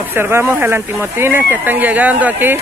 Observamos el antimotines que están llegando aquí.